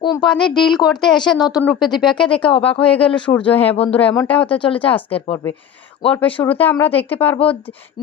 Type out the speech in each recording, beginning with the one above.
কোম্পানির ডিল করতে এসে নতুন রূপে দীপাকে দেখে অবাক হয়ে গেল সূর্য। হ্যাঁ বন্ধুরা, এমনটা হতে চলেছে আজকের পর্বে। গল্পের শুরুতে আমরা দেখতে পারব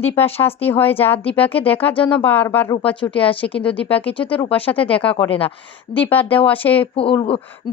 দীপার শাস্তি হয় যা দীপাকে দেখার জন্য বারবার রূপা ছুটে আসে, কিন্তু দীপা কিছুতে রূপার সাথে দেখা করে না। দীপার দেওয়া সে ফুল,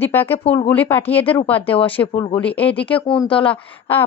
দীপাকে ফুলগুলি পাঠিয়ে দেয় রূপার দেওয়া সে ফুলগুলি। এদিকে কুন্তলা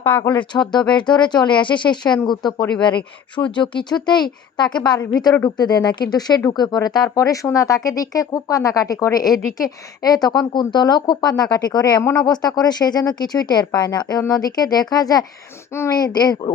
পাগলের ছদ্মবেশ ধরে চলে আসে সেই সেনগুপ্ত পরিবারে। সূর্য কিছুতেই তাকে বাড়ির ভিতরে ঢুকতে দেয় না, কিন্তু সে ঢুকে পড়ে। তারপরে সোনা তাকে দেখে খুব কান্নাকাটি করে। এদিকে, এ, তখন কুন্তলাও খুব কান্নাকাটি করে। এমন অবস্থা করে সে যেন কিছুই টের পায় না। অন্যদিকে দেখা যায়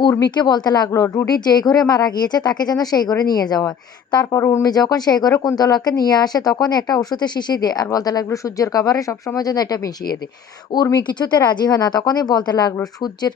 উর্মিকে বলতে লাগল, রুডি যেই ঘরে মারা গিয়েছে তাকে যেন সেই ঘরে নিয়ে যাওয়া তারপর উর্মি যখন সেই ঘরে কুন্তলাকে নিয়ে আসে, তখন একটা ওষুধে শিশি দেয় আর বলতে লাগল, সূর্যের খাবারে সবসময় যেন এটা মিশিয়ে দেয় উর্মি কিছুতে রাজি হয় না, তখনই বলতে লাগল, সূর্যের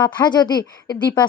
মাথায় যদি দীপা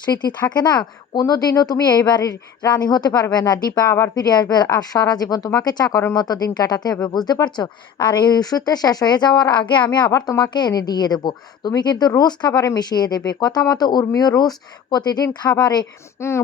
স্মৃতি থাকে না কোনো দিনও তুমি এই বাড়ির রানী হতে পারবে না। দীপা আবার ফিরে আসবে আর সারা জীবন তোমাকে চাকরের মতো দিন কাটাতে হবে, বুঝতে পারছ? আর এই ওষুধটা শেষ হয়ে যাওয়ার আগে আমি আবার তোমাকে এনে দিয়ে দেবো। তুমি কিন্তু রোজ খাবারে মিশিয়ে দেবে। কথা মতো উর্মিও রোজ প্রতিদিন খাবারে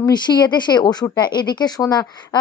মিশিয়ে দে সেই ওষুধটা। এদিকে সোনা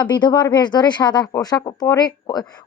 বিধবার বেশ ধরে সাদা পোশাক পরে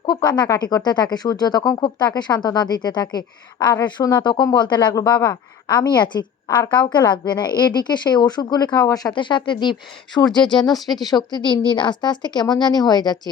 খুব কান্নাকাটি করতে থাকে। সূর্য তখন খুব তাকে সান্ত্বনা দিতে থাকে। আর সোনা তখন বলতে লাগল, বাবা, আমি আছি, আর কাউকে লাগবে না। এদিকে সেই ওষুধগুলি খাওয়ার সাথে সাথে দীপ সূর্যের যেন স্মৃতিশক্তি দিন দিন আস্তে আস্তে কেমন জানি হয়ে যাচ্ছে।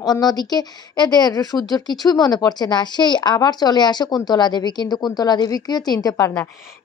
অন্যদিকে এদের সূর্যর কিছুই মনে পড়ছে না। সেই আবার চলে আসে কুন্তলা দেবী, কিন্তু কুন্তলা দেবীকেও চিনতে পারে না।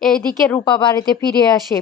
এইদিকে রূপা বাড়িতে ফিরে আসে।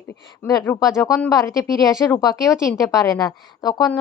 রূপা যখন বাড়িতে ফিরে আসে রূপাকেও চিনতে পারে না। তখন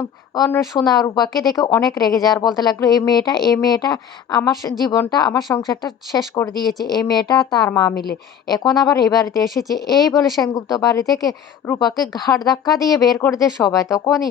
সোনা রূপাকে দেখে অনেক রেগে যায় আর বলতে লাগল, এই মেয়েটা এই মেয়েটা আমার জীবনটা, আমার সংসারটা শেষ করে দিয়েছে। এই মেয়েটা তার মা মিলে। এখন আবার এই বাড়িতে এসেছে। এই বলে সেনগুপ্ত বাড়ি থেকে রূপাকে ঘাড় ধাক্কা দিয়ে বের করে দেয় সবাই। তখনই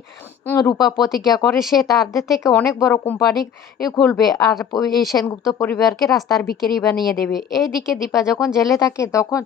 রূপা প্রতিজ্ঞা করে, সে তাদের থেকে অনেক বড় কোম্পানি খুলবে আর এই সেনগুপ্ত পরিবারকে রাস্তার ভিকেরি বানিয়ে দেবে এইদিকে দীপা যখন জেলে থাকে তখন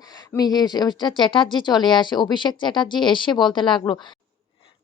চ্যাটার্জি চলে আসে অভিষেক চ্যাটার্জি এসে বলতে লাগল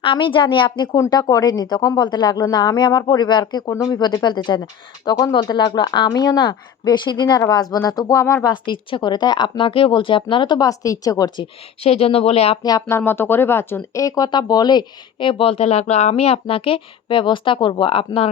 আমি জানি আপনি খুনটা করেননি। তখন বলতে লাগল, না, আমি আমার পরিবারকে কোনো বিপদে ফেলতে চাই না। তখন বলতে লাগল, আমিও না বেশি দিন আর বাঁচবো না তবু আমার বাঁচতে ইচ্ছে করে। তাই আপনাকেও বলছি আপনারা তো বাঁচতে ইচ্ছে করছে। সেই জন্য বলে আপনি আপনার মতো করে বাঁচুন। এই কথা বলে এ বলতে লাগল, আমি আপনাকে ব্যবস্থা করব। আপনার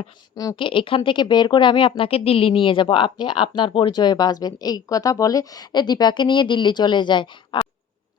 কে এখান থেকে বের করে আমি আপনাকে দিল্লি নিয়ে যাব। আপনি আপনার পরিচয়ে বাঁচবেন। এই কথা বলে এ দীপাকে নিয়ে দিল্লি চলে যায়।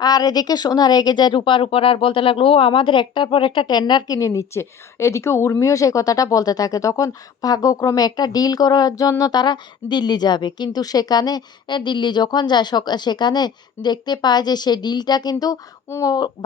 আর এদিকে সোনা রেগে যায় রূপার উপর আর বলতে লাগল, ও, আমাদের একটার পর একটা টেন্ডার কিনে নিচ্ছে। এদিকে উর্মিও সেই কথাটা বলতে থাকে। তখন ভাগ্যক্রমে একটা ডিল করার জন্য তারা দিল্লি যাবে। কিন্তু সেখানে দিল্লি যখন যায় সেখানে দেখতে পায় যে সেই ডিলটা কিন্তু ও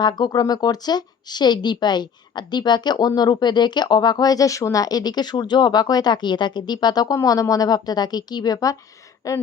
ভাগ্যক্রমে করছে সেই দীপাই। আর দীপাকে অন্য রূপে দেখে অবাক হয়ে যায় সোনা। এদিকে সূর্য অবাক হয়ে তাকিয়ে থাকে। দীপা তখন মনে মনে ভাবতে থাকে, কি ব্যাপার?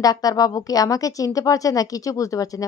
ডাক্তারবাবু কি আমাকে চিনতে পারছে না, কিছু বুঝতে পারছে না।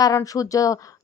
কারণ সূর্য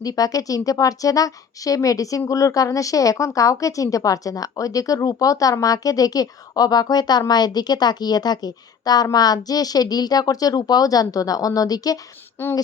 দীপাকে চিনতে পারছে না, সে মেডিসিনগুলোর কারণে সে এখন কাউকে চিনতে পারছে না। ওইদিকে রূপাও তার মাকে দেখে অবাক হয়ে তার মায়ের দিকে তাকিয়ে থাকে। তার মা যে সে ডিলটা করছে রূপাও জানতো না, অন্যদিকে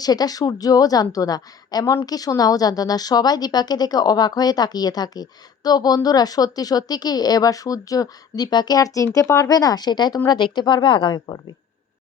সেটা সূর্যও জানতো না, এমনকি সোনাও জানতো না। সবাই দীপাকে দেখে অবাক হয়ে তাকিয়ে থাকে। তো বন্ধুরা, সত্যি সত্যি কি এবার সূর্য দীপাকে আর চিনতে পারবে না? সেটাই তোমরা দেখতে পারবে আগামী পর্বে।